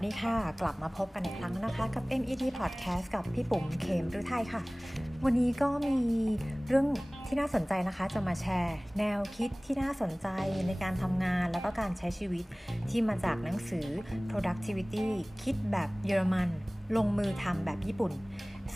วัสดีค่ะ กลับมาพบกันอีกครั้งนะคะ กับ MET Podcast กับพี่ปุ๋มเคมรือไทยค่ะ วันนี้ก็มีเรื่องที่น่าสนใจนะคะ จะมาแชร์ แนวคิดที่น่าสนใจในการทำงานแล้วก็การใช้ชีวิตที่มาจากหนังสือ productivity คิดแบบเยอรมัน ลงมือทำแบบญี่ปุ่น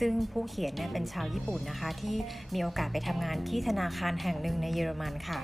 ซึ่งผู้เขียนเนี่ยเป็นชาวญี่ปุ่นนะคะ ที่มีโอกาสไปทำงานที่ธนาคารแห่งหนึ่งในเยอรมันค่ะ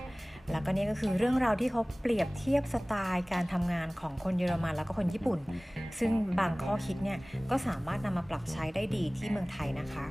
แล้วก็นี่ก็คือเรื่องราวที่เขาเปรียบเทียบสไตล์การทำงานของคนเยอรมันแล้วก็คนญี่ปุ่น ซึ่งบางข้อคิดเนี่ยก็สามารถนำมาปรับใช้ได้ดีที่เมืองไทยนะคะ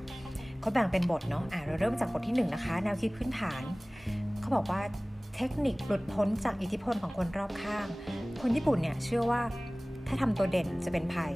เขาแบ่งเป็นบทเนาะอ่าเราเริ่มจากบทที่1นนะคะ แนวคิดพื้นฐานเขาบอกว่าเทคนิคหลุดพ้นจากอิทธิพลของคนรอบข้าง คนญี่ปุ่นเนี่ยเชื่อว่าถ้าทำตัวเด่นจะเป็นภัย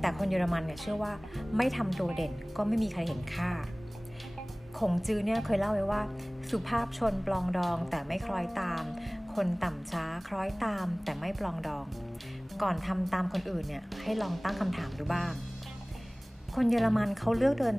แต่คนเยอรมันเนี่ยเชื่อว่าไม่ทำตัวเด่นก็ไม่มีใครเห็นค่าคงจื้อเนี่ยเคยเล่าไว้ว่า สุภาพชนปลองดองแต่ไม่คล้อยตาม คนต่ำช้าคล้อยตามแต่ไม่ปลองดอง ก่อนทำตามคนอื่นเนี่ยให้ลองตั้งคำถามดูบ้าง คนเยอรมันเขาเลือกเดิน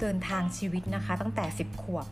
เดินทางชีวิตนะคะ ตั้งแต่ 10 ขวบ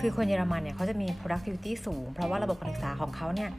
คือคนเยอรมันเนี่ยเขาจะมี productivity สูง เพราะว่าระบบการศึกษาของเขาเนี่ย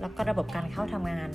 แล้วก็ระบบการเข้าทำงาน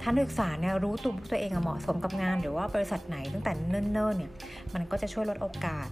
ถ้านศึกษาเนี่ยรู้ตัวตัวเองเหมาะสมกับงาน หรือว่าบริษัทไหนตั้งแต่เนิ่นๆเนี่ย มันก็จะช่วยลดโอกาส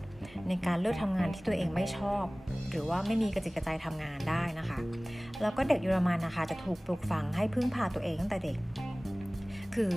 ในการเลือกทำงานที่ตัวเองไม่ชอบ หรือว่าไม่มีกระจิกกระใจทำงานได้นะคะ แล้วก็เด็กเยอรมันนะคะ จะถูกปลูกฝังให้พึ่งพาตัวเองตั้งแต่เด็ก คือ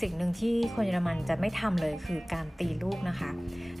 สิ่งหนึ่งที่คนเยอรมันจะไม่ทำเลยคือการตีลูกนะคะ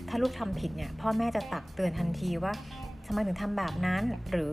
ถ้าลูกทำผิดเนี่ยพ่อแม่จะตักเตือนทันทีว่าทำไมถึงทำแบบนั้น หรือ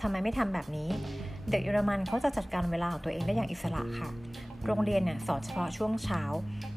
ทำไมไม่ทำแบบนี้ เด็กเยอรมันเขาจะจัดการเวลาของตัวเองได้อย่างอิสระค่ะ โรงเรียนเนี่ยสอนเฉพาะช่วงเช้า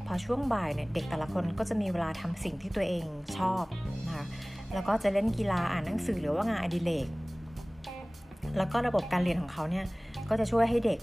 พอช่วงบ่ายเนี่ยเด็กแต่ละคนก็จะมีเวลาทำสิ่งที่ตัวเองชอบนะคะแล้วก็จะเล่นกีฬาอ่านหนังสือหรือว่างานอดิเรกแล้วก็ระบบการเรียนของเขาเนี่ยก็จะช่วยให้เด็ก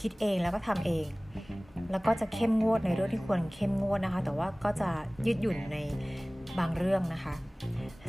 คิดเองแล้วก็ทำเอง แล้วก็จะเข้มงวดในเรื่องที่ควรเข้มงวดนะคะ แต่ว่าก็จะยืดหยุ่นในบางเรื่องนะคะ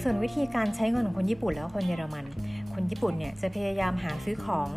ส่วนวิธีการใช้เงินของคนญี่ปุ่นแล้วคนเยอรมัน คนญี่ปุ่นเนี่ยจะพยายามหาซื้อของ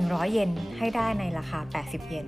100 เยนให้ได้ในราคา 80 เยน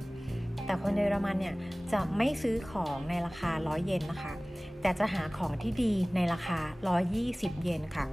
แต่คนเยอรมันเนี่ยจะไม่ซื้อของในราคา 100 เยนนะคะ แต่จะหาของที่ดีในราคา 120 เยนค่ะ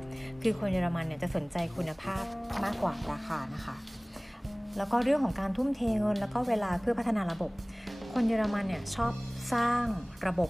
คือคนเยอรมันเนี่ยจะสนใจคุณภาพมากกว่าราคานะคะ แล้วก็เรื่องของการทุ่มเทเงินแล้วก็เวลาเพื่อพัฒนาระบบ คนเยอรมันเนี่ยชอบสร้างระบบ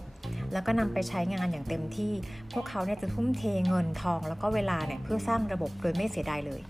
แล้วก็นำไปใช้งานอย่างเต็มที่ พวกเขาเนี่ยจะทุ่มเทเงินทอง แล้วก็เวลาเนี่ยเพื่อสร้างระบบโดยไม่เสียดายเลย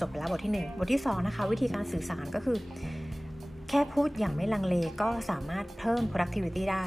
จบไปแล้วบทที่ 1 บทที่ 2 นะคะ วิธีการสื่อสารก็คือ แค่พูดอย่างไม่ลังเลก็สามารถเพิ่ม productivity ได้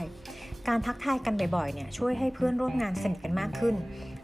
การทักทายกันบ่อยๆเนี่ยช่วยให้เพื่อนร่วมงานสนิทกันมากขึ้น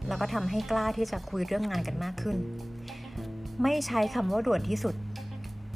แล้วก็ทำให้กล้าที่จะคุยเรื่องงานกันมากขึ้น ไม่ใช้คำว่าด่วนที่สุด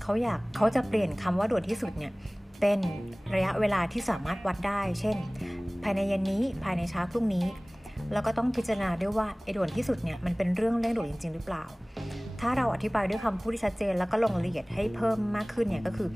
เขาอยากเขาจะเปลี่ยนคำว่าด่วนที่สุดเนี่ยเป็นระยะเวลาที่สามารถวัดได้ เช่น ภายในเย็นนี้ภายในเช้าพรุ่งนี้ แล้วก็ต้องพิจารณาด้วยว่าไอ้ด่วนที่สุดเนี่ยมันเป็นเรื่องเร่งด่วนจริง ๆ หรือเปล่า ถ้าเราอธิบายด้วยคำพูดที่ชัดเจน แล้วก็ลงรายละเอียดให้เพิ่มมากขึ้นเนี่ยก็คือ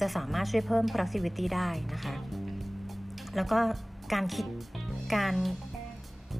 จะสามารถช่วยเพิ่ม productivity ได้นะคะ แล้วก็การคิดการ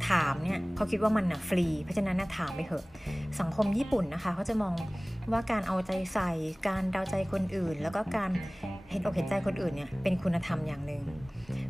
ถามเนี่ยเขาคิดว่ามันนะฟรี เพราะฉะนั้นนะถามไปเถอะ สังคมญี่ปุ่นนะคะเขาจะมองว่าการเอาใจใส่ การเดาใจคนอื่น แล้วก็การ เห็นอกเห็นใจคนอื่นเนี่ยเป็นคุณธรรมอย่างหนึ่ง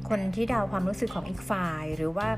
คนที่เดาความรู้สึกของอีกฝ่าย หรือว่า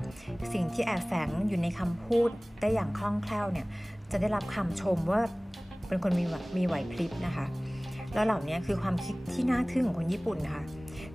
สิ่งที่แอบแฝงอยู่ในคำพูดได้อย่างคล่องแคล่วเนี่ยจะได้รับคำชมว่าเป็นคนมีมีไหวพริบนะคะ แล้วเหล่านี้คือความคิดที่น่าทึ่งของคนญี่ปุ่นนะคะ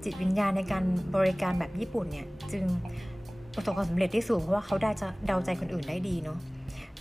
จิตวิญญาณในการบริการแบบญี่ปุ่นเนี่ยจึงประสบความสำเร็จได้สูงเพราะว่าเขาได้จะเดาใจคนอื่นได้ดีเนาะ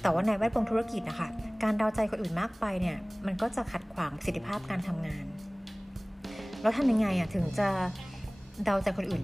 แต่ว่าในแวดวงธุรกิจนะคะการเดาใจคนอื่นมากไปเนี่ยมันก็จะขัดขวางประสิทธิภาพการทำงาน แล้วทำยังไงอะถึงจะเดาใจคนอื่น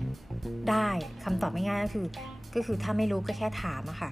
ได้คำตอบไม่ง่ายก็คือ ก็คือถ้าไม่รู้ก็แค่ถามอะค่ะ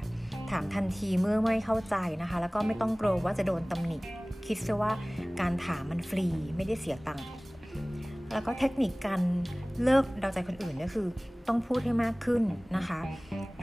ถามทันทีเมื่อไม่เข้าใจนะคะ แล้วก็ไม่ต้องกลัวว่าจะโดนตำหนิ คิดซะว่าการถามมันฟรีไม่ได้เสียตังค์แล้วก็เทคนิคการเลิกเดาใจคนอื่นก็คือ ต้องพูดให้มากขึ้นนะคะ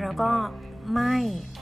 แล้วก็ไม่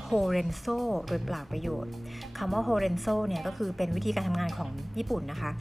報連相 โดยเปล่าประโยชน์คำว่า 報連相 เนี่ยก็คือเป็นวิธีการทำงานของญี่ปุ่นนะคะ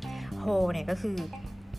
โฮเนี่ยก็คือ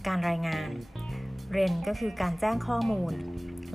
การรายงาน เรนก็คือการแจ้งข้อมูล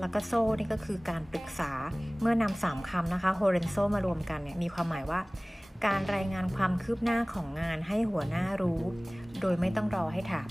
แล้วก็โซ่นี่ก็คือการปรึกษา เมื่อนำสามคำนะคะโฮเรนโซมารวมกันเนี่ยมีความหมายว่า การรายงานความคืบหน้าของงานให้หัวหน้ารู้ โดยไม่ต้องรอให้ถาม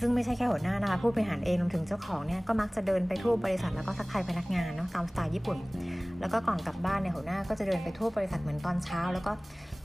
ซึ่งไม่ใช่แค่หัวหน้านะคะผู้บริหารเองรวมถึงเจ้าของเนี่ยก็มักจะเดินไปทั่วบริษัทแล้วก็ทักทายพนักงานเนาะตามสไตล์ญี่ปุ่น แล้วก็ก่อนกลับบ้านเนี่ยหัวหน้าก็จะเดินไปทั่วบริษัทเหมือนตอนเช้า แล้วก็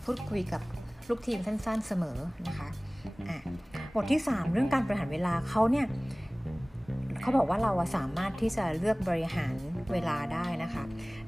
พูดคุยกับลูกทีมสั้นๆเสมอนะคะอะ บทที่ 3 เรื่องการบริหารเวลาเขาเนี่ยเขาบอกว่าเราสามารถที่จะเลือกบริหารเวลาได้นะคะ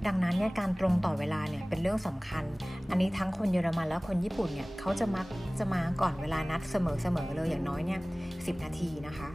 ดังนั้นเนี่ยการตรงต่อเวลาเนี่ยเป็นเรื่องสำคัญ อันนี้ทั้งคนเยอรมันแล้วคนญี่ปุ่นเนี่ยเขาจะมักจะมาก่อนเวลานัดเสมอๆเลยอย่างน้อยเนี่ยสินาทีนะคะ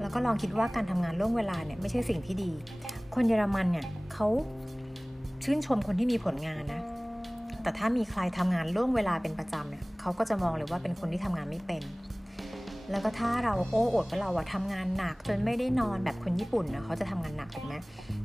แล้วก็ลองคิดว่าการทำงานล่วงเวลาเนี่ยไม่ใช่สิ่งที่ดี คนเยอรมันเนี่ยเขาชื่นชมคนที่มีผลงานนะแต่ถ้ามีใครทำงานล่วงเวลาเป็นประจำเนี่ยเขาก็จะมองเลยว่าเป็นคนที่ทำงานไม่เป็น แล้วก็ถ้าเราโอ้อดว่าเราอะทำงานหนักจนไม่ได้นอนแบบคนญี่ปุ่นนะเขาจะทำงานหนักถูกไหม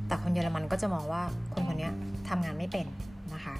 แต่คนเยอรมันก็จะมองว่าคนคนนี้ทำงานไม่เป็นนะคะ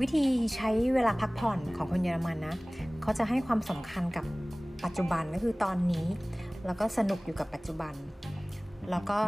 วิธีใช้เวลาพักผ่อนของคนเยอรมันนะเขาจะให้ความสำคัญกับปัจจุบันก็คือตอนนี้ แล้วก็สนุกอยู่กับปัจจุบัน แล้วก็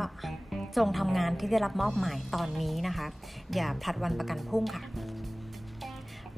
จงทำงานที่ได้รับมอบหมายตอนนี้นะคะ อย่าผลัดวันประกันพรุ่งค่ะ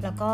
แล้วก็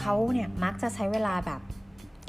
เขาเนี่ยมักจะใช้เวลาแบบ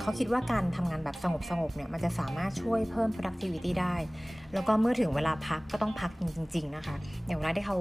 เขาคิดว่าการทำงานแบบสงบสงบเนี่ยมันจะสามารถช่วยเพิ่ม productivity ได้ แล้วก็เมื่อถึงเวลาพักก็ต้องพักจริง ๆ นะคะ อย่างเวลาที่เขา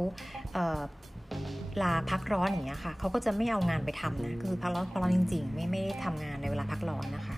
ลาพักร้อนอย่างเงี้ยค่ะเขาก็จะไม่เอางานไปทำนะคือพักร้อนพักร้อนจริง ๆ ไม่ไม่ทำงานในเวลาพักร้อนนะคะ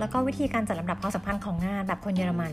แล้วก็วิธีการจัดลำดับความสำคัญของงานแบบคนเยอรมัน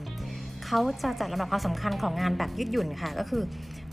เขาจะจัดลำดับความสำคัญของงานแบบยืดหยุ่นค่ะ ก็คือ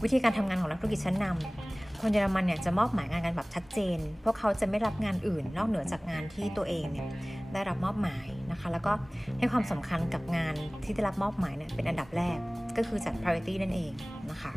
วิธีการทำงานของนักธุรกิจชั้นนำ คนเยอรมันเนี่ยจะมอบหมายงานกันแบบชัดเจน พวกเขาจะไม่รับงานอื่น นอกเหนือจากงานที่ตัวเองเนี่ยได้รับมอบหมายนะคะ แล้วก็ให้ความสำคัญกับงานที่ได้รับมอบหมายเนี่ยเป็นอันดับแรกก็คือจัด priority นั่นเองนะคะ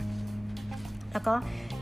แล้วก็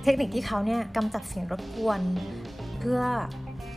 เทคนิคที่เขาเนี่ยกำจัดเสียงรบกวนเพื่อ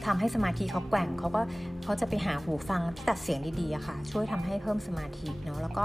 ทำให้สมาธิเขาแกว่งเขาก็เขาจะไปหาหูฟังที่ตัดเสียงดีๆอะค่ะ ช่วยทำให้เพิ่มสมาธิเนาะแล้วก็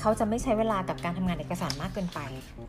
เขาจะไม่ใช้เวลากับการทำงานเอกสารมากเกินไป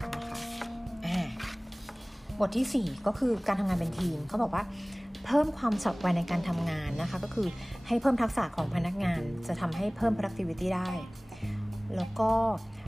นะคะ บทที่ 4 ก็คือการทำงานเป็นทีมเขาบอกว่าเพิ่มความฉับไวในการทำงานนะคะ ก็คือให้เพิ่มทักษะของพนักงาน จะทำให้เพิ่ม productivity ได้ แล้วก็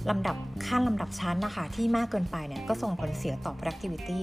ลำดับขั้นลำดับชั้นนะคะที่มากเกินไปเนี่ยก็ส่งผลเสียต่อ productivity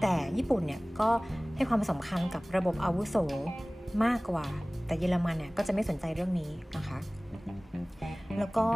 แต่ญี่ปุ่นเนี่ยก็ให้ความสำคัญกับระบบอาวุโสมากกว่า แต่เยอรมันเนี่ยก็จะไม่สนใจเรื่องนี้นะคะ แล้วก็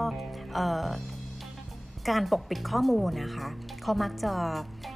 การปกปิดข้อมูลนะคะเขามักจะ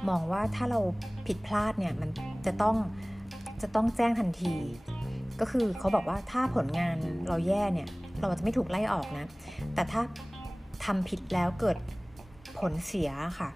มองว่าถ้าเราผิดพลาดเนี่ยมันจะต้องจะต้องแจ้งทันที ก็คือเขาบอกว่าถ้าผลงานเราแย่เนี่ยเราจะไม่ถูกไล่ออกนะ แต่ถ้าทำผิดแล้วเกิดผลเสียค่ะ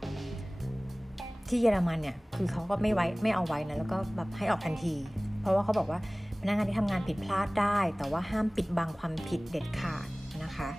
ที่เยอรมันเนี่ยคือเขาก็ไม่ไว้ไม่เอาไว้นะแล้วก็แบบให้ออกทันที เพราะว่าเขาบอกว่าพนักงานที่ทำงานผิดพลาดได้ แต่ว่าห้ามปิดบังความผิดเด็ดขาดนะคะ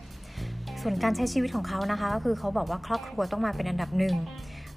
ส่วนการใช้ชีวิตของเขานะคะ ก็คือเขาบอกว่าครอบครัวต้องมาเป็นอันดับหนึ่ง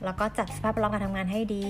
แล้วก็จัดสภาพแวดล้อมการทำงานให้ดี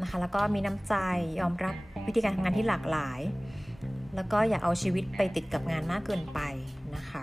นะคะ แล้วก็มีน้ำใจยอมรับวิธีการทำงานที่หลากหลาย แล้วก็อย่าเอาชีวิตไปติดกับงานมากเกินไปนะคะ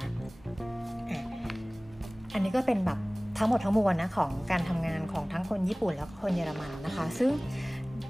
อันนี้ก็เป็นแบบทั้งหมดทั้งมวลนะของการทำงานของทั้งคนญี่ปุ่นแล้วก็คนเยอรมันนะคะ ซึ่ง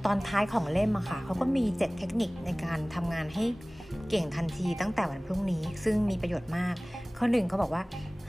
ตอนท้ายของเล่มอะค่ะเขาก็มี 7 เทคนิคในการทำงานให้เก่งทันทีตั้งแต่วันพรุ่งนี้ ซึ่งมีประโยชน์มาก ข้อหนึ่งเขาบอกว่า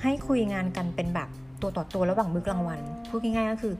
ให้คุยงานกันเป็นแบบตัวต่อตัวระหว่างมื้อกลางวันพูดง่ายๆก็คือ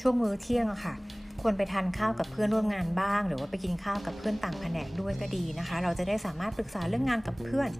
ช่วงมื้อเที่ยงอะค่ะ ควรไปทานข้าวกับเพื่อนร่วมงานบ้าง หรือว่าไปกินข้าวกับเพื่อนต่างแผนกด้วยก็ดีนะคะ เราจะได้สามารถปรึกษาเรื่องงานกับเพื่อน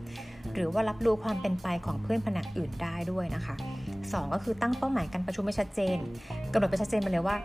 หรือว่ารับรู้ความเป็นไปของเพื่อนแผนกอื่นได้ด้วยนะคะ 2 ก็คือตั้งเป้าหมายการประชุมให้ชัดเจนกำหนดไปชัดเจนไปเลยว่า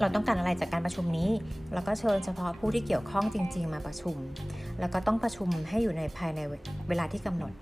เราต้องการอะไรจากการประชุมนี้ แล้วก็เชิญเฉพาะผู้ที่เกี่ยวข้องจริง ๆ มาประชุม แล้วก็ต้องประชุมให้อยู่ในภายในเวลาที่กำหนด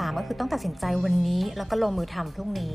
3 ก็คือต้องตัดสินใจวันนี้ แล้วก็ลงมือทำพรุ่งนี้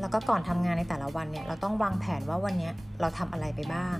แล้วก็ก่อนทำงานในแต่ละวันเนี่ยเราต้องวางแผนว่าวันนี้เราทำอะไรไปบ้าง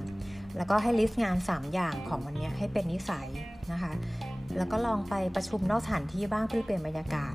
แล้วก็ให้ลิสต์งาน 3 อย่างของวันนี้ให้เป็นนิสัยนะคะ แล้วก็ลองไปประชุมนอกสถานที่บ้างเพื่อเปลี่ยนบรรยากาศ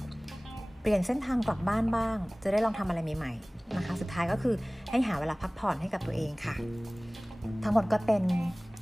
เปลี่ยนเส้นทางกลับบ้านบ้าง จะได้ลองทำอะไรใหม่ๆนะคะ สุดท้ายก็คือให้หาเวลาพักผ่อนให้กับตัวเองค่ะ ทั้งหมดก็เป็น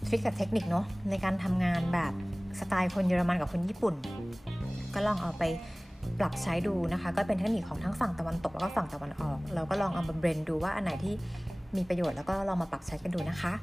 ทริคกับเทคนิคเนาะในการทำงานแบบสไตล์คนเยอรมันกับคนญี่ปุ่น ก็ลองเอาไป ปรับใช้ดูนะคะ ก็เป็นเทคนิคของทั้งฝั่งตะวันตกแล้วก็ฝั่งตะวันออก เราก็ลองเอามาเบรนดูว่าอันไหนที่มีประโยชน์แล้วก็ลองมาปรับใช้กันดูนะคะ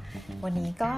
วันนี้ก็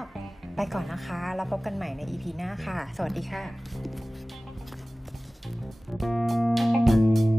ไปก่อนนะคะ แล้วพบกันใหม่ใน EP หน้าค่ะ สวัสดีค่ะ